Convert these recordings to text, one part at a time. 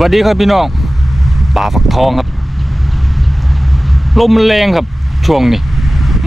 วัสดีครับพี่น้องป่าฝักทองครับลมมันแรงครับช่วงนี้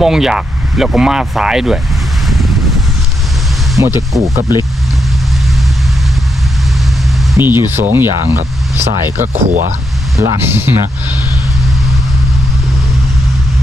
มองอยากแล้วก็มาสายด้วยมัวจะกู่กับเล็ก มีอยู่สองอย่างครับสายก็ขัวลังนะ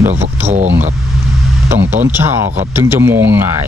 ดอกฝักทองครับต้องตอนเช้าครับ ถึงจะมองง่าย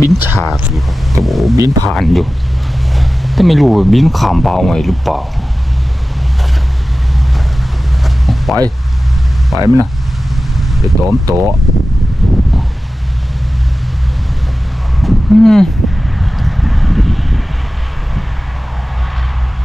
บินฉากอยู่ครับแต่โอ้บินผ่านอยู่แต่ไม่รู้บินขามเปล่าไหมหรือเปล่า ไป ไปมั้ยนะไปโตมโตะอืม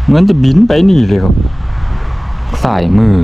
เหมือนจะบินไปนี่เลยครับสายมือ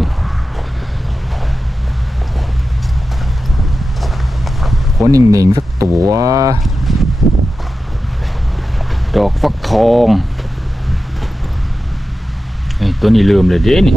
คนหนิ่งๆสักตัว ดอกฟักทองเอ้ตัวนี้ลืมเลยเด้นี่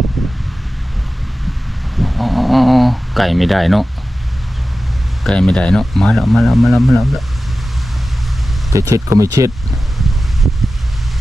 ไก่ไม่ได้เนาะไก่ไม่ได้เนาะมาแล้วมาแล้วมาแล้วมาแล้วมาแล้วจะเช็ดก็ไม่เช็ด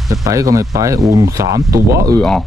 จะไปก็ไม่ไปอูนสามตัวเออเอา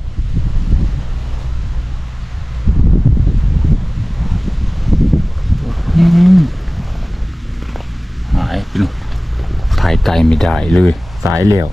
อืมหายไปลูกถ่ายไกลไม่ได้เลย สายเหลว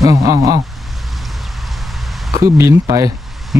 เอาเอาเอาคือบินไป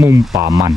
มุมป่ามัน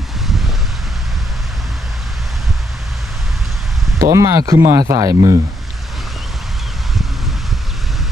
ตอนมาคือมาสายมือ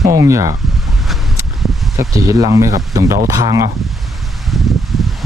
มองอยากสักจะเห็นลังไหมครับต้องเดาทางเอา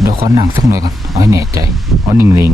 เดี๋ยวขอนั่งสักหน่อยก่อนเอาให้แน่ใจเอานิ่ง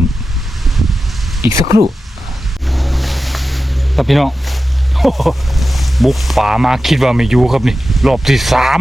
ๆอีกสักครู่ ครับพี่น้องบุกป่ามาคิดว่าไม่อยู่ครับนี่ รอบที่สาม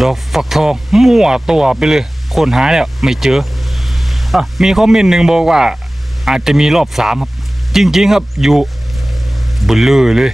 ดอกฝักทองมั่วตัวไปเลย คนหาแล้วไม่เจออะมีคอมเมนต์หนึ่งบอกว่า อาจจะมีรอบสามครับ จริง ๆ ครับอยู่บนเลยเลย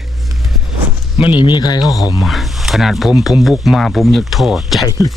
มันนี่มีใครเขาเข้ามา ขนาดผมผมบุกมาผมยังท้อใจเลย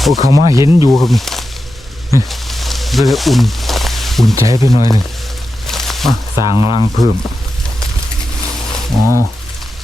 โอ้เขามาเห็นอยู่ครับนี่เลยอุ่น อุ่นใจไปหน่อยหนึ่ง สร้างรังเพิ่ม อ๋อ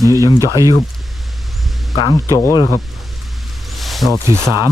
นี่ยังใหญ่ครับ กลางโจเลยครับ รอบที่สาม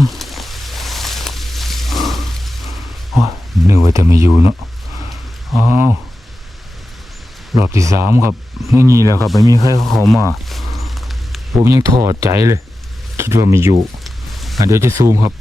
โอ้ยนึกว่าจะไม่อยู่เนาะ อ้าว รอบที่สามครับไม่มีแล้วครับไม่มีใครเขาขมา ผมยังถอดใจเลย คิดว่าไม่อยู่ อะเดี๋ยวจะซูมครับ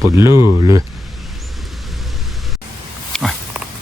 ปวดเล่อเลย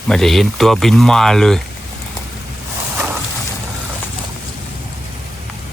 ไม่ได้เห็นตัวบินมาเลย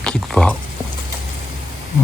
คิดว่า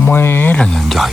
ไม่ละยังใหญ่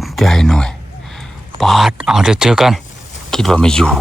นใจหน่อยปาดเอาเดี๋ยวเจอกัน คิดว่าไม่อยู่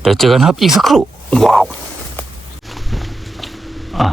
เดี๋ยวเจอกันครับอีกสักครู่ ว้าวอะ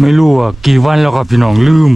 ไม่รู้ว่ากี่วันแล้วครับพี่น้องลืม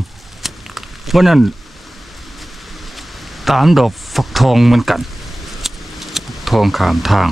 วันนั้นตามดอกฟักทองเหมือนกัน ทองขามทาง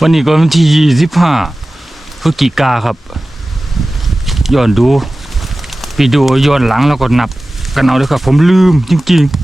วันนี้ก็วันที่ยี่สิบห้าพฤศจิกาครับ ย้อนดู วิดีโอย้อนหลังแล้วก็นับกันเอาเลยครับ ผมลืมจริงๆ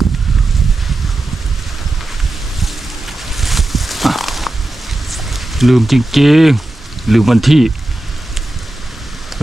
ลืมจริงๆ ลืมวันที่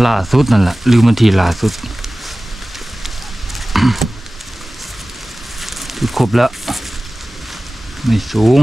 ล่าสุดนั่นแหละลืมวันที่ล่าสุดคือครบแล้ว ไม่สูง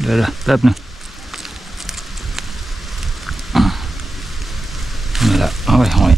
เดี๋ยวแป๊บนึง ละเอาไว้หอย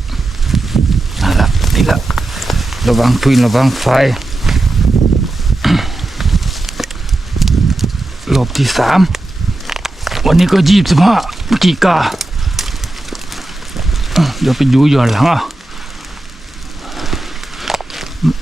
นั่นละนี่ละระวังฟืนระวังไฟรอบที่สามวันนี้ก็ยี่สิบห้ากีกาเดี๋ยวไปอยู่ย้อนหลังอะ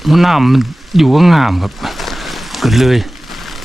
มันน้ำมันอยู่ก็งามครับก็เลย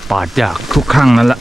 ปาดจากทุกครั้งนั่นแหละ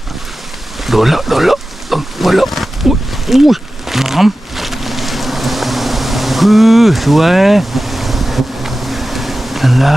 โดนแล้วโดนแล้วโดนแล้วอุ้ยอุ้ยน้ำ ฮือสวยนั่นแหละ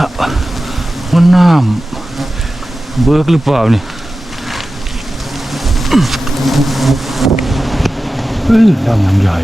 มันน้ำเบิกหรือเปล่านี่เฮ้ยน้ำยังใหญ่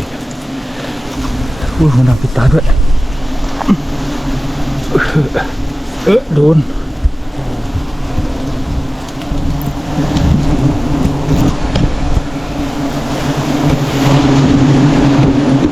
อุ้ยมันน้ำปิดตาด้วยเออโดน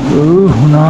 เออหัวน้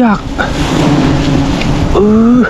ำปาดยากเออ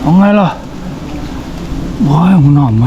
เอาไงล่ะว้ายหัวน้ำ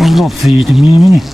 มันรอบสี่จะมีไหมเนี่ย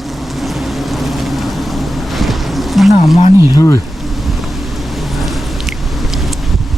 มันน้ำมานี่เลย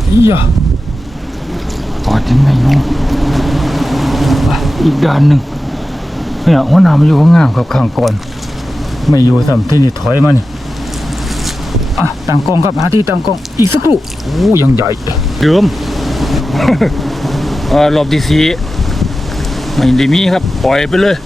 อียะปาดยังไงเนาะอีกด้านหนึ่งเนี่ยหัวน้ำมันอยู่ข้างงามกับข้างก่อน ไม่อยู่สัมที่นี่ถอยมานี่ อะตั้งกล้องครับหาที่ตั้งกล้องอีกสักครู่โอ้ยังใหญ่เดิมเออรอบที่สี่ไม่ได้มีครับ ปล่อยไปเลย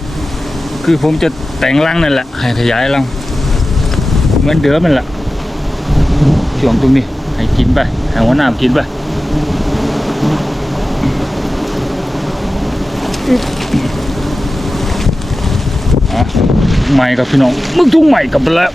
คือผมจะแต่งรังนั่นแหละ ให้ขยายรังเหมือนเดิมนั่นแหละช่วงตรงนี้ ให้กินไปให้หัวหน้ากินไปใหม่กับพี่น้องมึงทุ่งใหม่กับไปแล้ว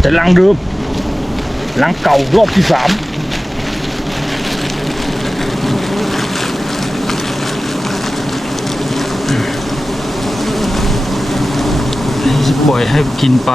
แต่รังเดิม รังเก่ารอบที่สามปล่อยให้กินไป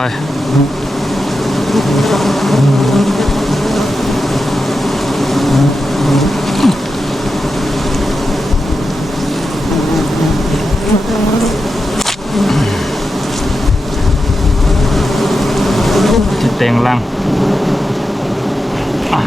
จะแต่งรัง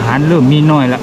หารเริ่มมีน้อยละ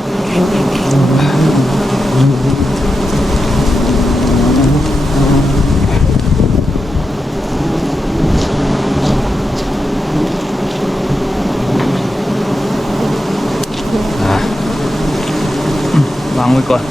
วางไว้ก่อน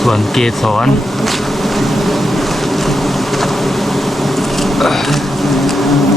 ส่วนเกสร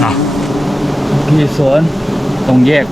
นะ เกสรต้องแยก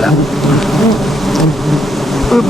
แล้วอึ๊บ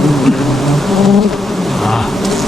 อ่า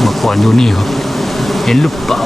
เมื่อก่อนอยู่นี่ครับ เห็นหรือเปล่า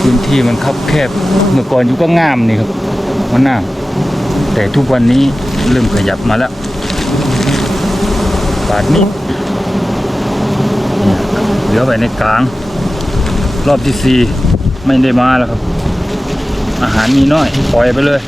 พื้นที่มันคับแคบ เมื่อก่อนอยู่ก็งามนี่ครับมันน้ำแต่ทุกวันนี้เริ่มขยับมาแล้วปาดนี้เนี่ยเหลือไว้ในกลาง รอบที่สี่ ไม่ได้มาแล้วครับ อาหารมีน้อย ปล่อยไปเลย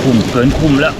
คุ้มเกินคุ้มแล้ว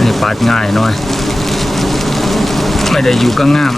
นนี้ปาดง่ายหน่อย ไม่ได้อยู่ก็ง่าม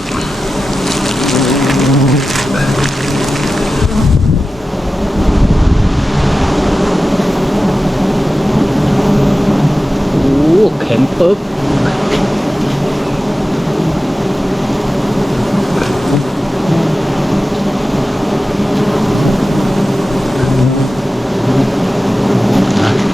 โอ้แข็งปึ๊บ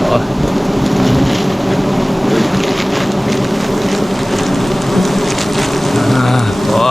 อ๋อ อ่าโอ้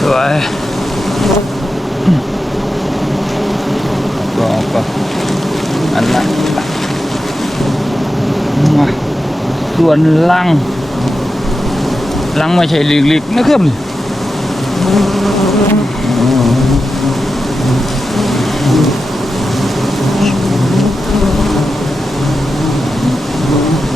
สวยอืมก็ก็อันละมา ส่วนลังลังไม่ใช่หลีกๆนะครับนี่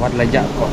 วัดระยะก่อน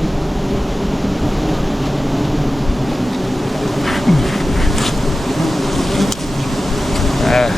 เออ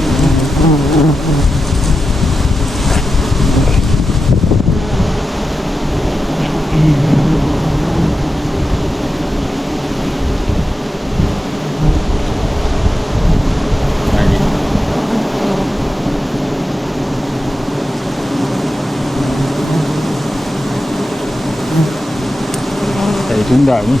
ถึงได้มั้ย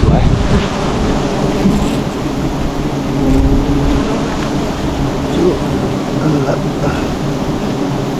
สวย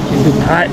ชิ้นสุดท้าย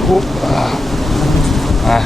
ทุบอะอะ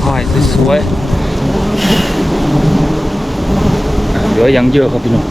ถ้อยสวยๆ อะเหลือยังเยอะครับพี่น้อง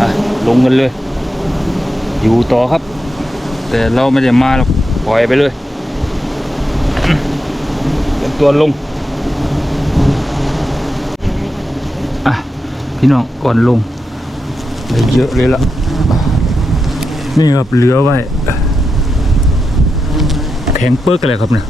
อะลงกันเลย อยู่ต่อครับ แต่เราไม่ได้มาหรอกปล่อยไปเลยเตัวลงอะพี่น้องก่อนลงได้เยอะเลยละนี่ครับเหลือไว้ แข็งเปิ๊กอะไรครับเนี่ย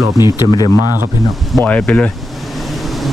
รอบนี้จะไม่ได้มาครับพี่น้องปล่อยไปเลย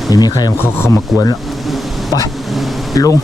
ไม่มีใครเขาเข้ามากวนแล้วไปลง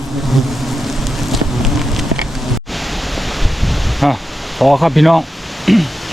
อะต่อครับพี่น้อง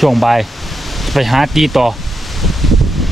ช่วงบ่ายไปหาตีต่อ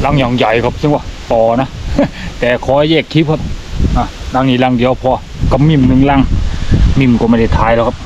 ลังอย่างใหญ่ครับซึ่งว่าต่อนะ แต่ขอแยกคลิปครับอะลังนี้ลังเดียวพอกับมิมหนึ่งลัง มิมก็ไม่ได้ทายแล้วครับ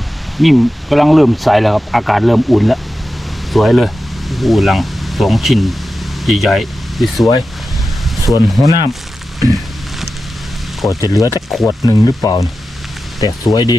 มิมกำลังเริ่มใสแล้วครับ อากาศเริ่มอุ่นแล้ว สวยเลยอู้หลังสองชิ้นใหญ่ๆที่สวย ส่วนหัวน้ำ ก็จะเหลือแต่ขวดหนึ่งหรือเปล่านี่แต่สวยดี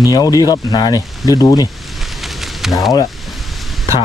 เหนียวดีครับนานี่ฤดูนี่ หนาวแหละถ้า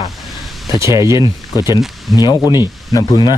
ถ้าแช่เย็นก็จะเหนียวกว่านี่น้ำผึ้งนะ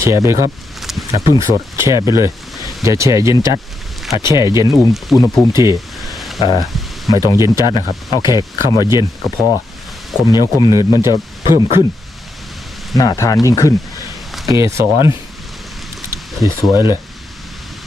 แช่ไปครับน้ำผึ้งสดแช่ไปเลย อย่าแช่เย็นจัดอาแช่เย็นอุณอุณหภูมิที่ไม่ต้องเย็นจัดนะครับ เอาแค่คำว่าเย็นก็พอความเหนียวความหนืดมันจะเพิ่มขึ้นน่าทานยิ่งขึ้น เกสร สวยๆเลย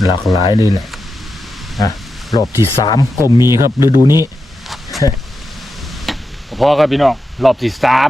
หลากหลายเลยแหละอะรอบที่สามก็มีครับฤดูนี้พอครับพี่น้องรอบที่สาม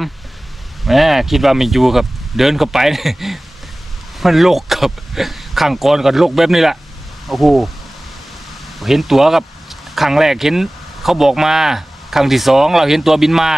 แหมคิดว่าไม่อยู่ครับ เดินเข้าไป มันโลกครับข้างก่อนก็โลกแบบนี้แหละโอ้โหเห็นตัวครับครั้งแรกเห็นเขาบอกมาครั้งที่สองเราเห็นตัวบินมา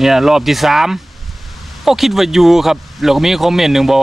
เนี่ย รอบที่สามก็คิดว่าอยู่ครับแล้วก็มีคอมเมนต์หนึ่งบอก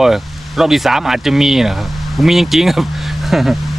รอบที่สามอาจจะมีนะครับมีจริงๆครับ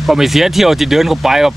ก็ไม่เสียเที่ยวที่เดินเข้าไปครับ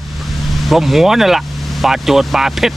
รวมหัวนั่นแหละปาดโจดปาดเพชร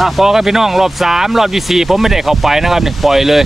อะพอครับพี่น้องรอบสามรอบที่สี่ผมไม่ได้เข้าไปนะครับเนี่ยปล่อยเลย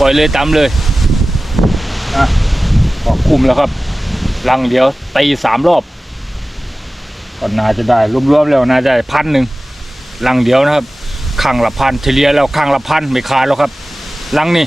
ปล่อยเลยตามเลยอะก็คุมแล้วครับลังเดียวตีสามรอบก็น่าจะได้รวมๆแล้วน่าจะได้พันหนึ่งลังเดียวนะครับข้างละพันเฉลี่ยแล้วข้างละพันไม่ขาดแล้วครับลังนี่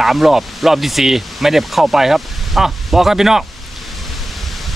สามรอบรอบที่สี่ไม่ได้เข้าไปครับอะบอกครับพี่น้อง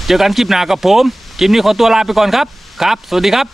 เจอกันคลิปหน้ากับผมคลิปนี้ขอตัวลาไปก่อนครับครับ สวัสดีครับ